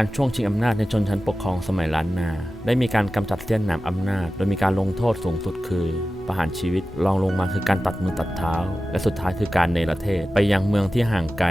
การช่วงชิงอำนาจในชนชั้นปกครองสมัยล้านนา ได้มีการกำจัดเสี้ยนหนามอำนาจ โดยมีการลงโทษสูงสุดคือ ประหารชีวิตรองลงมาคือการตัดมือตัดเท้า และสุดท้ายคือการเนรเทศไปยังเมืองที่ห่างไกล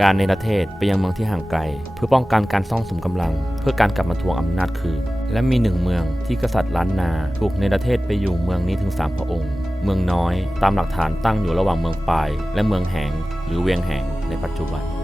การเนรเทศไปยังเมืองที่ห่างไกล เพื่อป้องกันการซ่องสมกำลัง เพื่อการกลับมาทวงอำนาจคืน และมีหนึ่งเมืองที่กษัตริย์ล้านนาถูกเนรเทศไปอยู่เมืองนี้ถึงสามพระองค์ เมืองน้อย ตามหลักฐานตั้งอยู่ระหว่างเมืองปลาย และเมืองแหงหรือเวียงแหงในปัจจุบัน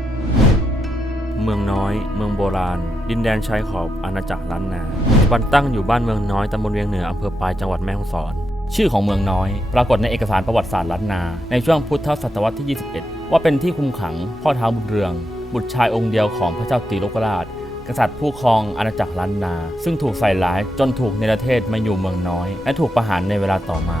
ณ ดินแดนชายขอบอาณาจักรล้านนาปัจจุบันตั้งอยู่บ้านเมืองน้อยตำบลเวียงเหนืออำเภอปายจังหวัดแม่ฮ่องสอน ชื่อของเมืองน้อย ปรากฏในเอกสารประวัติศาสตร์ล้านนา ในช่วงพุทธศตวรรษที่ 21 ว่าเป็นที่คุมขังพ่อเท้าบุญเรือง บุตรชายองค์เดียวของพระเจ้าตีโลกราช กษัตริย์ผู้ครองอาณาจักรล้านนา ซึ่งถูกใส่ร้ายจนถูกเนรเทศมาอยู่เมืองน้อย และถูกประหารในเวลาต่อมา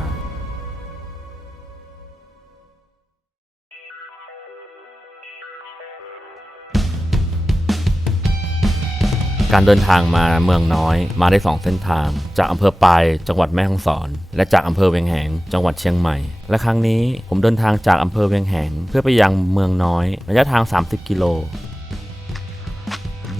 การเดินทางมาเมืองน้อยมาได้ 2 เส้นทาง จากอำเภอปายจังหวัดแม่ฮ่องสอน และจากอำเภอเวียงแหง จังหวัดเชียงใหม่ และครั้งนี้ผมเดินทางจากอำเภอเวียงแหง เพื่อไปยังเมืองน้อย ระยะทาง 30 กิโล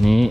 นี้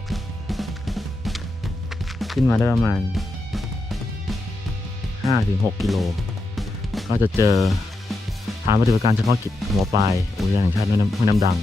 ขึ้นมาได้ประมาณ 5-6 กิโล ก็จะเจอฐานปฏิบัติการเฉพาะกิจหัวปลายอุทยานแห่งชาติห้วยน้ำห้วยน้ำดัง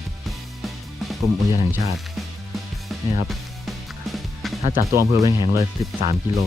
กรมอุทยานแห่งชาตินี่ครับ ถ้าจากตัวอำเภอเวียงแหงเลย 13 กิโล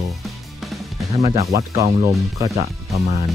แต่ถ้ามาจากวัดกองลมก็จะประมาณ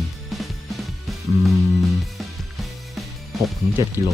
อืม6-7กิโล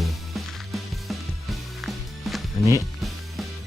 อันนี้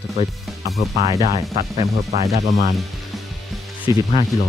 จะไปอำเภอปลายได้ ตัดไปอำเภอปลายได้ประมาณ 45 กิโล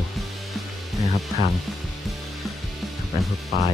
นะครับทางไปอำเภอปลาย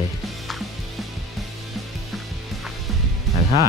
แต่ถ้า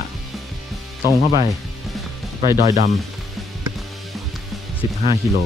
ตรงเข้าไปไปดอยดำ 15กิโล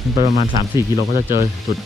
ขึ้นไปประมาณ 3-4กิโลก็จะเจอจุด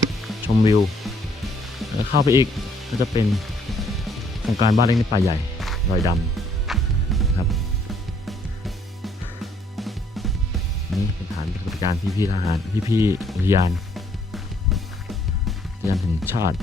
ชมวิวแล้วเข้าไปอีกก็จะเป็นโครงการบ้านเล็กในป่าใหญ่ดอยดำครับนี่เป็นฐานปฏิบัติการพี่พี่ๆทหารพี่พี่ๆอุทยานอุทยานแห่งชาติ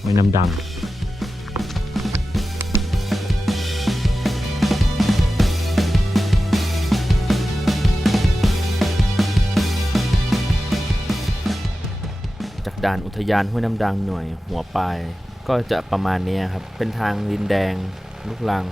ไว้น้ำดัง ด่านอุทยานห้วยน้ำดังหน่วยหัวปลาย ก็จะประมาณนี้ครับ เป็นทางดินแดง ลูกลัง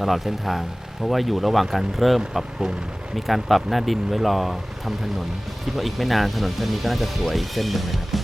ตลอดเส้นทาง เพราะว่าอยู่ระหว่างการเริ่มปรับปรุง มีการปรับหน้าดินไว้รอทำถนน คิดว่าอีกไม่นานถนนเส้นนี้ก็น่าจะสวยอีกเส้นหนึ่งนะครับ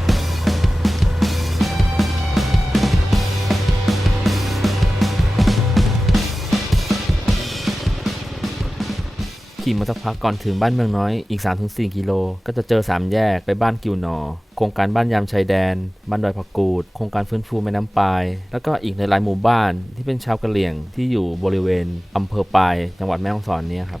มาสักพักก่อนถึงบ้านเมืองน้อยอีก 3-4 กิโล ก็จะเจอ 3 แยกไปบ้านกิวหนอ โครงการบ้านยามชายแดน บ้านดอยผักกูด โครงการฟื้นฟูแม่น้ำปาย แล้วก็อีกในหลายหมู่บ้านที่เป็นชาวกะเหรี่ยงที่อยู่บริเวณอำเภอปาย จังหวัดแม่ฮ่องสอนเนี้ครับ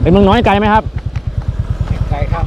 ไปเมืองน้อยไกลไหมครับไกลครับ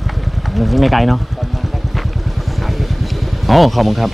ไม่ไกลเนาะประมาณสักสามสิบอ๋อขอบคุณครับ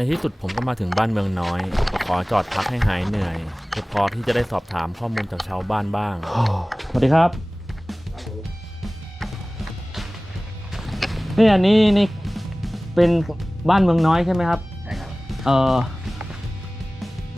ในที่สุดผมก็มาถึงบ้านเมืองน้อย ขอจอดพักให้หายเหนื่อยเพื่อพอที่จะได้สอบถามข้อมูลจากชาวบ้านบ้าง สวัสดีครับ นี่อันนี้นี่เป็นบ้านเมืองน้อยใช่ไหมครับ ใช่ครับ เออ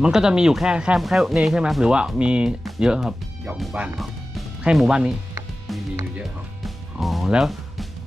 มันก็จะมีอยู่แค่แค่แค่นี้ใช่ไหมครับหรือว่ามีเยอะครับ ยอมหมู่บ้านครับแค่หมู่บ้านนี้ มีมีอยู่เยอะครับอ๋อ แล้ว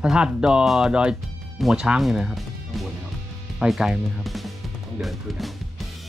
พระธาตุดอยดอยหัวช้างอยู่นะครับ ข้างบนนะครับ ไปไกลไหมครับต้อง เดินขึ้นนะครับ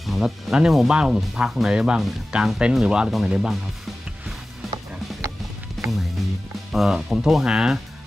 อ๋อแล้วแล้วในหมู่บ้านผมพักตรงไหนได้บ้างเนี่ยกลางเต็นท์หรือว่าอะไรตรงไหนได้บ้างครับการเดินตรงไหนดีเออผมโทรหา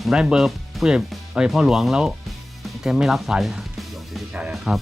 ผมได้เบอร์ผู้ใหญ่เอ้ยพ่อหลวงแล้ว แกไม่รับสายเลยหลวงสิทธิชัยอะครับ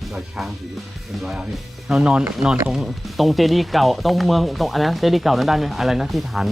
มรอยช้างสีเป็นรอยเอานี่เรานอนนอนตรงตรงเจดีย์เก่าตรงเมืองตรงอันนั้นเจดีย์เก่านั้นได้ไหมอะไรนะที่ฐาน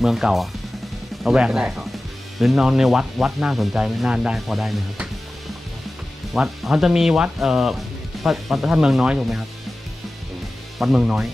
เมืองเก่าอะเราแวกก็ได้ครับ หรือนอนในวัดวัดน่าสนใจไหมน่าได้พอได้ไหมครับ วัดเขาจะมีวัดเอ่อพระวัดพระธาตุเมืองน้อยถูกไหมครับ วัดเมืองน้อย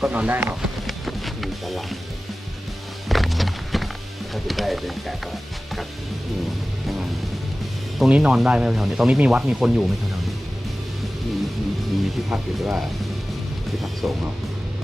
ก็นอนได้ครับมีตารางถ้าจะได้เป็นกายก็กัดอืมข้างล่างตรงนี้นอนได้ไหมแถวนี้ตรงนี้มีวัดมีคนอยู่ไหมแถวนี้มีมีมีมีที่พักอยู่แต่ว่าที่พักสงฆ์เนาะ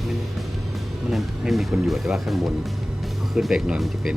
ไม่ได้ไม่ได้ไม่มีคนอยู่แต่ว่าข้างบนขึ้นไปอีกหน่อยมันจะเป็น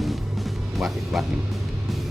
วัดอีกวัดหนึ่ง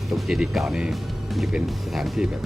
ตรงเจดีย์เก่านี่ มันจะเป็นสถานที่แบบ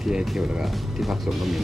ที่ให้เที่ยวแล้วก็ที่พักสงฆ์ก็มี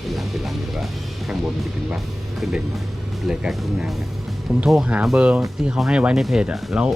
เป็นหลังเป็นหลังอยู่แต่ว่าข้างบนมันจะเป็นวัดขึ้นไปอีกหน่อยเลยกลายทุ่งนาเนี่ยผมโทรหาเบอร์ที่เขาให้ไว้ในเพจอะแล้ว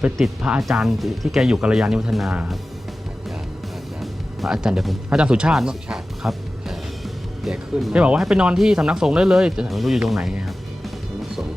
ไปติดพระอาจารย์ที่ที่แกอยู่กัลยาณิวัฒนาครับอาจารย์อาจารย์พระอาจารย์เดี๋ยวผมพระอาจารย์สุชาติสุชาติครับใช่แกขึ้นแกบอกว่าให้ไปนอนที่สำนักสงฆ์ได้เลยแต่ไม่รู้อยู่ตรงไหนไงครับสำนักสงฆ์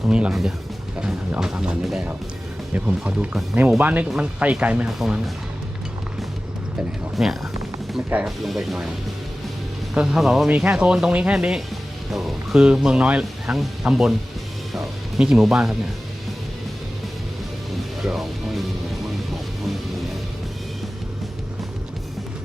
ตรงนี้เหรอครับเดี๋ยวครับเดี๋ยวเอาตามนนั้อนนไม่ได้ครับเดี๋ยวผมขอดูก่อนในหมู่บ้านนี่มันไปไกลไหมครับตรงนั้น ไปไหนครับเนี่ย ไม่ไกลครับลงไปอีกหน่อยครับก็เท่ากับว่ามีแค่โซนตรงนี้แค่นี้ ครับผมคือเมืองน้อยทั้งตำบลครับมีกี่หมู่บ้านครับเนี่ย คุณกรองห้อยมือห้อยหอกห้อยมือนะ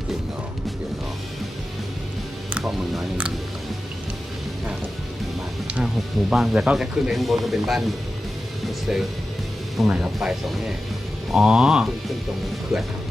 เกี่ยวหนอเกี่ยวหนอข้อมือน้อยในมือห้าหกหมู่บ้านห้าหกหมู่บ้านแต่ก็ถ้าขึ้นไปข้างบนก็เป็นบ้านมุสเซอร์ตรงไหนคเรารับไปสองแง่อ๋อ ขึ้นขึ้นตรงเขื่อนครับ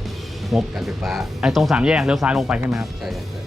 งบการไฟฟ้าไอ้ตรงสามแยกเลี้ยวซ้ายลงไปใช่ไหมครับ ใช่ครับใช่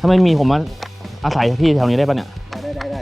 ถ้าไม่มีผมมาอาศัยพี่แถวนี้ได้ปะเนี่ย ได้ได้ได้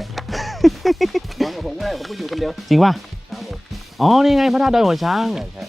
นอนกับผมก็ได้ผมก็อยู่คนเดียวจริงป่ะครับผมอ๋อ นี่ไงพระธาตุดอยหัวช้าง ใช่ใช่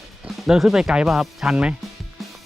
เดินขึ้นไปไกลป่ะครับ ชันไหม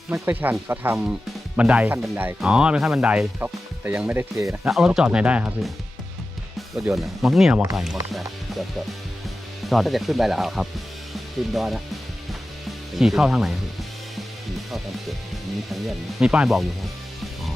ไม่ค่อยชันเขาทบันไดำขั้นบันไดอ๋อ เป็นขั้นบันไดแต่ยังไม่ได้เทนะแล้วเอารถจอดไหนได้ครับพี่รถยนต์นะมอเนี่ยมอไซค์มอเตอร์ไซค์จอดจอด จอด ถ้าจะขึ้นไปแล้วครับ ขึ้นดอยนะขี่เข้าทางไหนครับพี่ขี่เข้าทางเกิดมีทางแยกนี้มีป้ายบอกอยู่ครับอ๋อ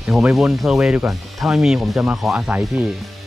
เดี๋ยวผมไปวนเซอร์เวย์ดูก่อน ถ้าไม่มีผมจะมาขออาศัยพี่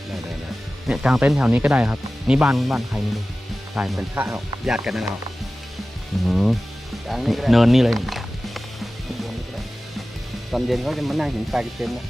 ได้ได้ได้เนี่ยกลางเต็นท์แถวนี้ก็ได้ครับ นี่บ้านบ้านใครไม่รู้ใช่ไหมเป็นพระเอาญาติกันนั่นเอาอื้อหือกลางนี่ก็ได้เนินนี่เลยข้างบนนี่ก็ได้ตอนเย็นเขาจะมานั่งหินไฟกันเต็มนะ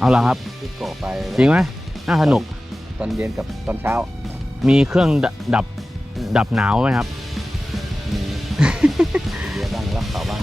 เอาละครับ ที่ก่อไฟจริงไหมน่าสนุก ตอนเย็นกับตอนเช้า มีเครื่องดดับดับหนาวไหมครับ มีเบียร์บ้างรับเสาบ้าง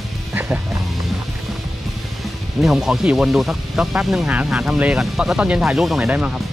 นี่ผมขอขี่วนดูสักสักแป๊บหนึ่งหาหาทำเลก่อนตอนแล้วตอนเย็นถ่ายรูปตรงไหนได้บ้างครับ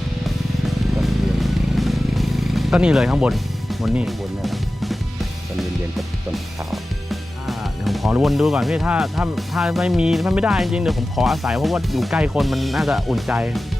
ตอนเย็นก็นี่เลยข้างบนบนนี่ข้างบนนี่แหละตอนเย็นเย็นกับตอนเช้าอ่าเดี๋ยวผมขอวนดูก่อนพี่ถ้าถ้าถ้าไม่มีถ้าไม่ได้จริงๆเดี๋ยวผมขออาศัยเพราะว่าอยู่ใกล้คนมันน่าจะอุ่นใจ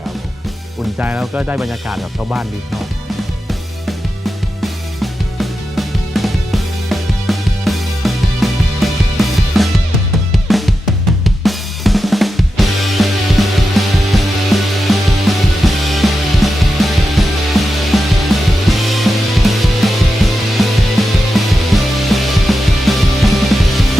ครับผมอุ่นใจแล้วก็ได้บรรยากาศแบบชาวบ้านดีชอบ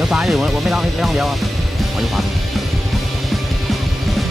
ลี้ยวซ้ายหรือว่าไม่ต้องไม่ต้องเลี้ยวครับอ๋ออยู่ขวา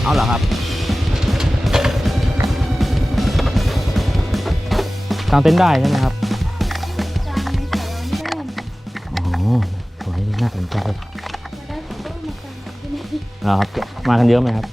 เอาเหรอครับกางเต็นท์ได้ใช่ไหมครับจานในสาราไม่ได้มาอ๋อสวยดีน่าสนใจได้เขาก็มากางที่นี่เหรอครับ มากันเยอะไหมครับ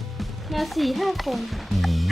มาสี่ห้าคนค่ะอืม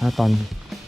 ถ้าตอน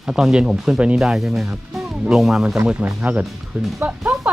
ถ้าตอนเย็นผมขึ้นไปนี่ได้ใช่ไหมครับ ได้ลงมามันจะมืดไหมถ้าเกิดขึ้นบะต้องไป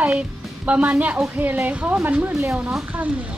ประมาณเนี้ยโอเคเลยเพราะว่ามันมืดเร็วเนาะค่ำเร็ว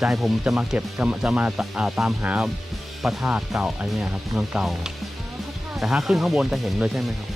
ใจผมจะมาเก็บจะมาจะมาตอ่าตามหาพระธาตุเก่าไอ้เนี่ยครับเมืองเก่าอ๋อพระธาตุแต่ถ้าขึ้นข้างบนจะเห็นเลยใช่ไหมครับ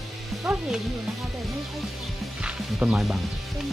ก็เห็นอยู่นะคะแต่ไม่ค่อยชัดมีต้นไม้บังเส้น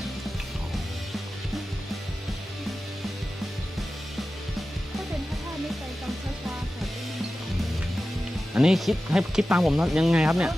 ถ้าเป็นพระธาตุไม่ไปตอนเช้าๆค่ะจะมีอันนี้คิดให้คิดตามผมนะยังไงครับเนี่ย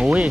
โอ้ย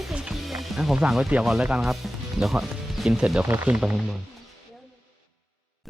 ไม่เคยกินเลยงั้นผมสั่งก๋วยเตี๋ยวก่อนแล้วกันครับ เดี๋ยวค่อยกินเสร็จเดี๋ยวค่อยขึ้นไปข้างบน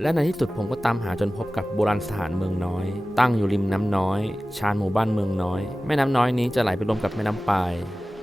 และในที่สุดผมก็ตามหาจนพบกับโบราณสถานเมืองน้อย ตั้งอยู่ริมน้ำน้อย ชานหมู่บ้านเมืองน้อย แม่น้ำน้อยนี้จะไหลไปรวมกับแม่น้ำปาย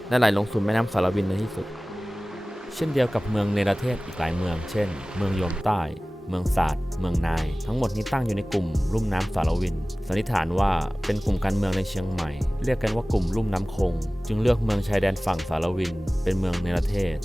และไหลลงสู่แม่น้ำสารวินในที่สุด เช่นเดียวกับเมืองเนรเทศอีกหลายเมือง เช่น เมืองโยมใต้ เมืองศาสตร์ เมืองนาย ทั้งหมดนี้ตั้งอยู่ในกลุ่มลุ่มน้ำสารวิน สันนิษฐานว่าเป็นกลุ่มการเมืองในเชียงใหม่ เรียกกันว่ากลุ่มลุ่มน้ำคง จึงเลือกเมืองชายแดนฝั่งสารวิน เป็นเมืองเนประเทศ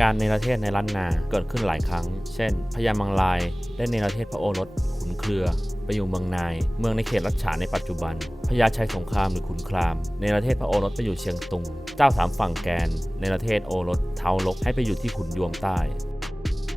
การเนประเทศในล้านนาเกิดขึ้นหลายครั้ง เช่น พญามังลายได้เนประเทศพระโอรสขุนเครือ ไปอยู่เมืองนาย เมืองในเขตรัชฉานในปัจจุบัน พญาชัยสงครามหรือขุนครามเนประเทศพระโอรสไปอยู่เชียงตุง เจ้าสามฝั่งแกนเนประเทศโอรสเท้าลกให้ไปอยู่ที่ขุนยวมใต้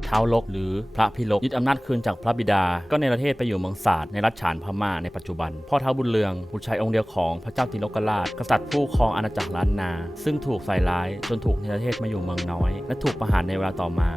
เท้าลก หรือพระพิลกยึดอำนาจคืนจากพระบิดา ก็ในประเทศไปอยู่เมืองศาสตร์ในรัชฉานพม่าในปัจจุบัน พ่อเท้าบุญเรืองบุตรชายองค์เดียวของพระเจ้าติลกราช กษัตริย์ผู้ครองอาณาจักรล้านนา ซึ่งถูกใส่ร้ายจนถูกในประเทศมาอยู่เมืองน้อย และถูกประหารในเวลาต่อมา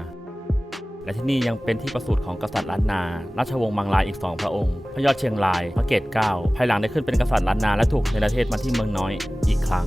และที่นี่ยังเป็นที่ประสูติของกษัตริย์ล้านนา ราชวงศ์มังลายอีกสองพระองค์ พระยอดเชียงราย พระเกตเก้าภายหลังได้ขึ้นเป็นกษัตริย์ล้านนาและถูกในประเทศมาที่เมืองน้อยอีกครั้ง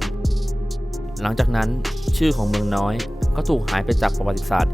หลังจากนั้นชื่อของเมืองน้อยก็ถูกหายไปจากประวัติศาสตร์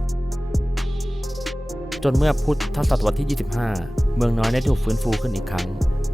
จนเมื่อพุทธศตวรรษที่ 25 เมืองน้อยได้ถูกฟื้นฟูขึ้นอีกครั้ง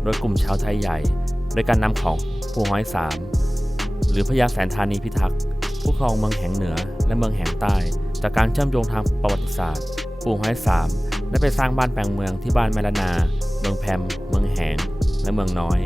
โดยกลุ่มชาวไทยใหญ่ โดยการนำของปู่ฮ้อยสามหรือพญาแสนธานีพิทักษ์ผู้ครองเมืองแห่งเหนือและเมืองแห่งใต้ จากการเชื่อมโยงทางประวัติศาสตร์ ปู่ฮ้อยสามได้ไปสร้างบ้านแปลงเมืองที่บ้านแมละนา เมืองแพมเมืองแหงและเมืองน้อย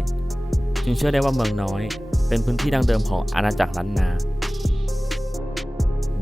จึงเชื่อได้ว่าเมืองน้อย เป็นพื้นที่ดั้งเดิมของอาณาจักรล้านนา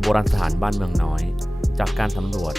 โบราณสถานบ้านเมืองน้อย จากการสำรวจ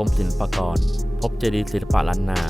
รมศิลปากร พบเจดีย์ศิลปะล้านนา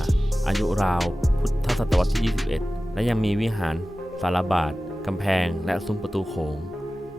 อายุราว พุทธศตวรรษที่ 21 และยังมีวิหาร สารบาทกำแพง และซุ้มประตูโขง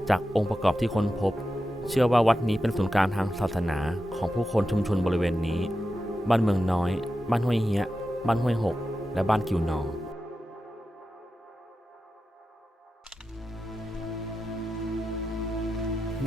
จากองค์ประกอบที่ค้นพบ เชื่อว่าวัดนี้เป็นศูนย์กลางทางศาสนาของผู้คนชุมชนบริเวณนี้ บ้านเมืองน้อย บ้านห้วยเฮียบ้านห้วยหก และบ้านกิวนอง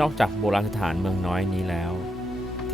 นอกจากโบราณสถานเมืองน้อยนี้แล้ว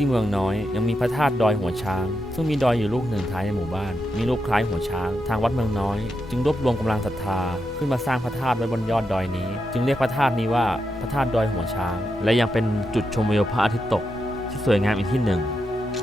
ที่เมืองน้อยยังมีพระธาตุดอยหัวช้าง ซึ่งมีดอยอยู่ลูกหนึ่งท้ายในหมู่บ้าน มีรูปคล้ายหัวช้าง ทางวัดเมืองน้อย จึงรวบรวมกำลังศรัทธา ขึ้นมาสร้างพระธาตุไว้บนยอดดอยนี้ จึงเรียกพระธาตุนี้ว่าพระธาตุดอยหัวช้าง และยังเป็นจุดชมวิวพระอาทิตย์ตก ที่สวยงามอีกที่หนึ่ง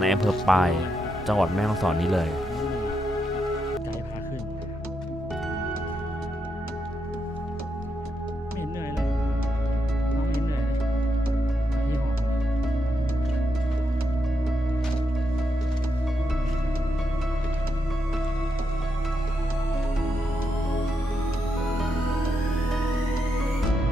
ในอำเภอปายจังหวัดแม่ฮ่องสอนนี้เลย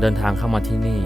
เดินทางเข้ามาที่นี่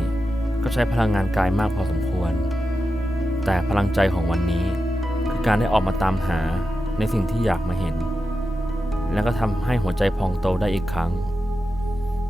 ก็ใช้พลังงานกายมากพอสมควร แต่พลังใจของวันนี้ คือการได้ออกมาตามหาในสิ่งที่อยากมาเห็น และก็ทำให้หัวใจพองโตได้อีกครั้ง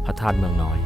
พระธาตุเมืองน้อย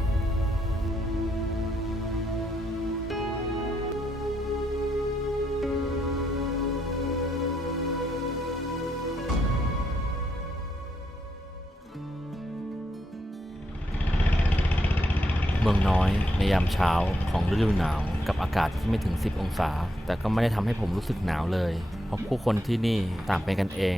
มืองน้อยในยามเช้าของฤดูหนาว กับอากาศที่ไม่ถึง 10 องศา แต่ก็ไม่ได้ทำให้ผมรู้สึกหนาวเลย เพราะผู้คนที่นี่ต่างเป็นกันเอง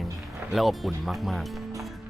และอบอุ่นมาก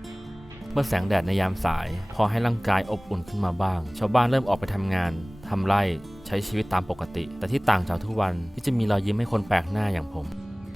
ๆเมื่อแสงแดดในยามสาย พอให้ร่างกายอบอุ่นขึ้นมาบ้าง ชาวบ้านเริ่มออกไปทำงานทำไร่ใช้ชีวิตตามปกติ แต่ที่ต่างจากทุกวันที่จะมีรอยยิ้มให้คนแปลกหน้าอย่างผม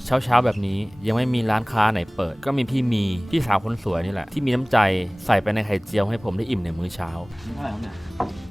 เช้าเช้าแบบนี้ยังไม่มีร้านค้าไหนเปิด ก็มีพี่มีพี่สาวคนสวยนี่แหละ ที่มีน้ำใจใส่ไปในไข่เจียวให้ผมได้อิ่มในมื้อเช้าเท่าไหร่ครับเนี่ย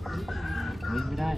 ไม่ได้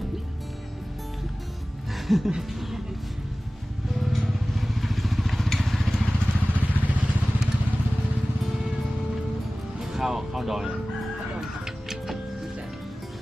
เข้าเข้าดอย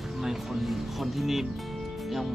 ทำไมคนคนที่นี่ยัง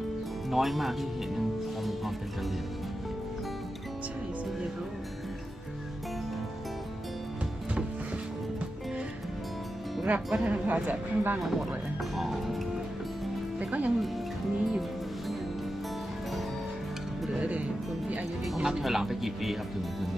น้อยมากที่เห็นยังคงมีความเป็นกะเหรี่ยงใช่ส่วนใหญ่เขารับวัฒนธรรมจากข้างล่างมาหมดเลย แต่ก็ยังมีอยู่เหลือแต่คนที่อายุเยต้องนับอะถอยหลังไปกี่ปีครับถึงถึง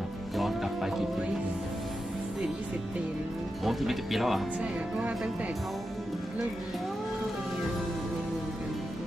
นับย้อนกลับไปกี่ปีๆสิบยี่สิบปีนะโอ้สิบปีปีแล้วเหรอครับใช่ค่ะเพราะว่าตั้งแต่เขาเริ่มเข้าไปเรียนในเมืองกันก็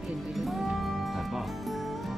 เปลี่ยนไปเรื่อยแต่ก็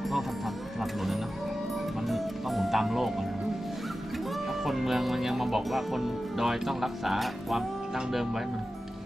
ก็ทำทำสนับสนุนนะเนอะมันต้องหมุนตามโลกอะนะๆอืมถ้าคนเมืองมันยังมาบอกว่าคนดอยต้องรักษาความดั้งเดิมไว้มัน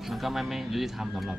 มันก็ไม่ไม่ยุติธรรมสำหรับ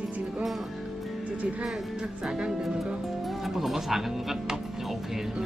จริงๆก็จริงๆถ้ารักษาดั้งเดิมมันก็ถ้าผสมผสานกันมันก็ยังโอเคใช่ไหม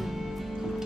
อืม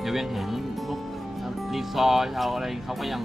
เดี๋ยวเวียนเห็นพวกชาวรีซอร์ชาวอะไรเขาก็ยัง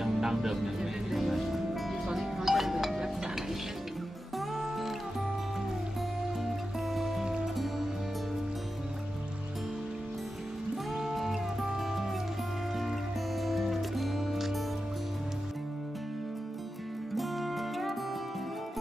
ยังดั้งเดิมยังไม่ไม่ทำอะไร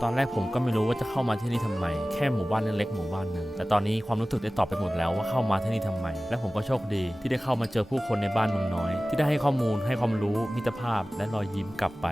ตอนแรกผมก็ไม่รู้ว่าจะเข้ามาที่นี่ทำไม แค่หมู่บ้านเล็กๆหมู่บ้านหนึ่งแต่ตอนนี้ความรู้สึกได้ตอบไปหมดแล้วว่าเข้ามาที่นี่ทำไม และผมก็โชคดีที่ได้เข้ามาเจอผู้คนในบ้านเมืองน้อย ที่ได้ให้ข้อมูลให้ความรู้มิตรภาพและรอยยิ้มกลับไป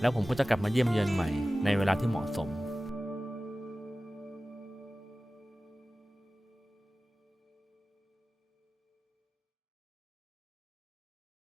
แล้วผมก็จะกลับมาเยี่ยมเยือนใหม่ในเวลาที่เหมาะสม